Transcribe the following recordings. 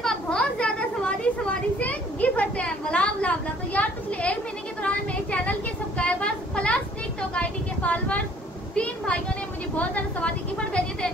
मेरे पास बहुत ज़्यादा सवारी सवारी से गिफ्ट है। बला बला तो यार, पिछले एक महीने के दौरान मेरे चैनल के सब्सक्राइबर्स प्लस टिकटॉक आईडी के फॉलोअर्स तीन भाइयों ने मुझे बहुत ज़्यादा सवारी गिफ्ट भेजे थे।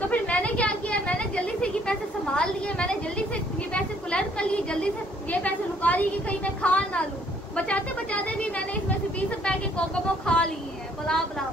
तो फिर मैंने क्या किया? मैंने जल्दी से ये पैसे संभाल लिए। मैंने जल्दी से ये पैसे कलेक्ट कर लिए। जल्दी से ये पैसे लुका लिए कि कहीं मैं खा ना लूँ। बचाते बचाते भी मैंने इसमें से बीस रुपए के कोकोमो खा लिए हैं। बला बला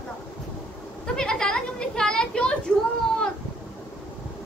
तो फिर अचानक मुझे ख्याल है क्यों झूठ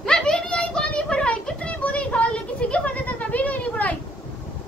मैं वीडियो ही को नहीं बढ़ाई कितनी बुरी गाल है किसी की वजह से मैं वीडियो ही नहीं बढ़ाई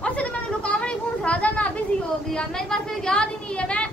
और से तो मैंने लुकावड़ी फ़ोन ज़्यादा ना बिज़ी हो गया। मेरे पास याद ही नहीं है। मैं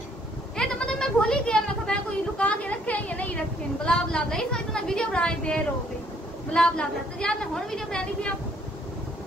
ये तो मतलब मैं भूल ही गया। मैं मैं कोई लुका के रखे या नहीं रखे बुला बुला बुला। सो इतना वीडियो बनाने देर हो गई। बुला बुला तो यार मैं हूँ वीडियो बनानी थी आप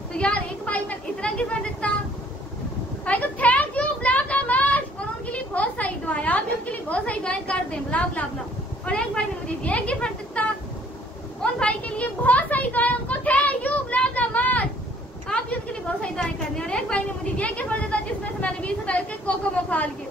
तो यार एक भाई मैं इतना गिफ्ट देता भाई को थैंक यू बुला बुला मार और उनके लिए बहुत सारी दुआएँ। आप भी उनके लिए बहुत सारी दुआएँ कर दें। बुला बुला बुला और एक भाई ने मुझे ये गिफ्ट देता उन भाई के लिए बहुत सारी दुआएँ उनको थैंक यू बुला बुला मच आप भी उनके लिए बहुत करनी और एक भाई ने मुझे ये जिसमें से मैंने बीस रुपए के के?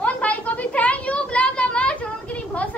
उन भाई को भी thank you blah blah much उनके लिए बहुत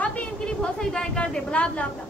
आप भी इनके लिए बहुत कर दे ब्ला ब्ला ब्ला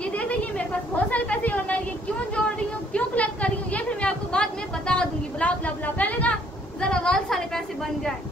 ये मेरे पास बहुत सारे पैसे और मैं ये क्यों जोड़ रही हूँ क्यों कर रही हूँ ये फिर मैं आपको बाद में बता दूँगी ब्ला ब्ला ब्ला पहले ना जरा सारे पैसे बन जाए।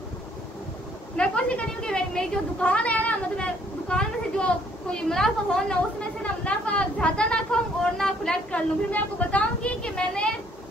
मैं कोशिश करी हूँ कि मेरी, जो दुकान है ना मतलब मैं दुकान में से जो कोई मुनाफा हो ना उसमें से ना मुनाफा ज़्यादा ना खाऊं और ना कलेक्ट कर लूँ। फिर मैं आपको बताऊँगी कि मैंने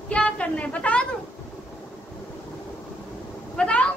क्या करना है बता दूँ बताऊँ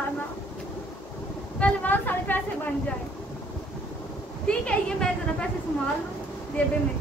बताना पहले बहुत सारे पैसे बन जाए। ठीक है, ये मैं जरा पैसे संभाल लूँ जेबे में।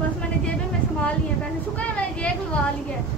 बस मैंने जेबे में संभाल लिए पैसे। शुक्र है मैंने जेब खुलवा लिया है।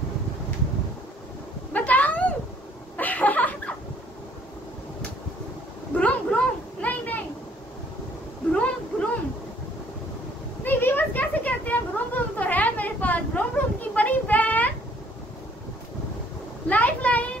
लाइफ लाइन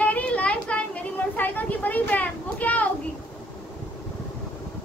मेरी लाइफ लाइन मेरी मोटरसाइकिल की बड़ी बहन, वो क्या होगी?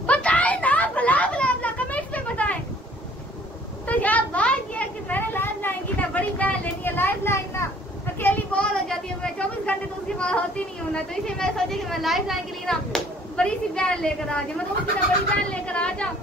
बताए ना, भला भला भला कमेंट में बताएँ। तो यार, बात ये है कि मैंने लाइफ लाइन की ना, बड़ी बहन लेनी है लाइफ लाइन ना। अकेली बोर हो जाती है, मैं चौबीस घंटे तो उसके पास होती नहीं हूँ तो इसलिए मैं सोची कि मैं लाइफ लाइन के लिए ना, बड़ी सी बहन लेकर आ जाऊँ मतलब उसकी बड़ी बहन लेकर आ जाऊँ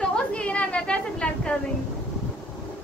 तो उसके लिए ना मैं पैसे कलेक्ट कर रही हूँ।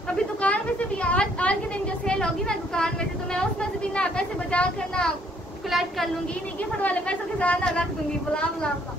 अभी दुकान में से भी आज आज के दिन जो सेल होगी ना, दुकान में से तो मैं उसमें से कलेक्ट कर लूँगी, नहीं गिफ्ट वाले पैसों के साथ ना रख दूँगी, बुला बुला बुला।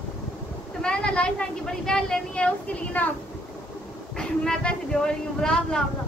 तो मैं ना लाइफ लाइन की बड़ी बैन लेनी है, उसके लिए ना मैं पैसे जोड़ रही हूँ, बुला बुला बुला।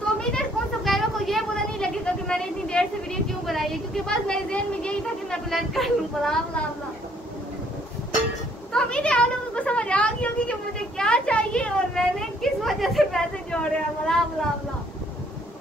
तो उम्मीद है उन सब्सक्राइबर को ये बुरा नहीं लगेगा कि मैंने इतनी देर से वीडियो क्यों बनाई है, क्योंकि बस मेरे जहन में यही था कि मैं कलेक्ट कर लूँ, बुला बुला बुला। तो उम्मीद है आप लोगों को समझ आ गई होगी कि मुझे क्या चाहिए और मैंने किस वजह से पैसे जोड़े हैं, बला बला बला।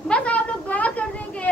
बस आप लोग दुआ कर देंगे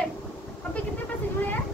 अभी कितने पैसे जुड़े हैं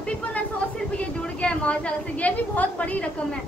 अभी पंद्रह सौ अस्सी रुपये जुड़ गया है, माशाल्लाह से। ये भी बहुत बड़ी रकम है।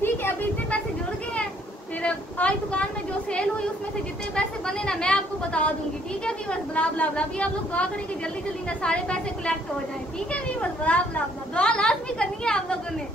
ठीक है, अभी इतने पैसे जुड़ गए हैं। फिर आज दुकान में जो सेल हुई, उसमें से जितने पैसे बने ना, मैं आपको बता दूँगी। ठीक है वीवर्स बला बला बला अभी आप लोग दुआ करें कि जल्दी जल्दी ना सारे पैसे कलेक्ट हो जाए। ठीक है वीवर्स बला बला बला दुआ लाजमी करनी है आप लोगों ने।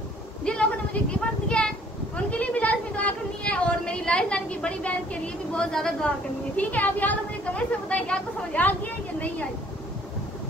जिन लोगों ने मुझे गिफ्ट दिया है, उनके लिए भी लाजमी दुआ करनी है और मेरी लाइफ लाइन की बड़ी बहन के लिए भी बहुत ज़्यादा दुआ करनी है। ठीक है अब यहाँ लोग मुझे कमेंट से बताएँ कि आपको समझ आ गया आई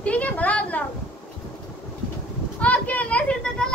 ठीक है बड़ा बदलाव ओके नेक्स्ट तक अल्लाह हाफिज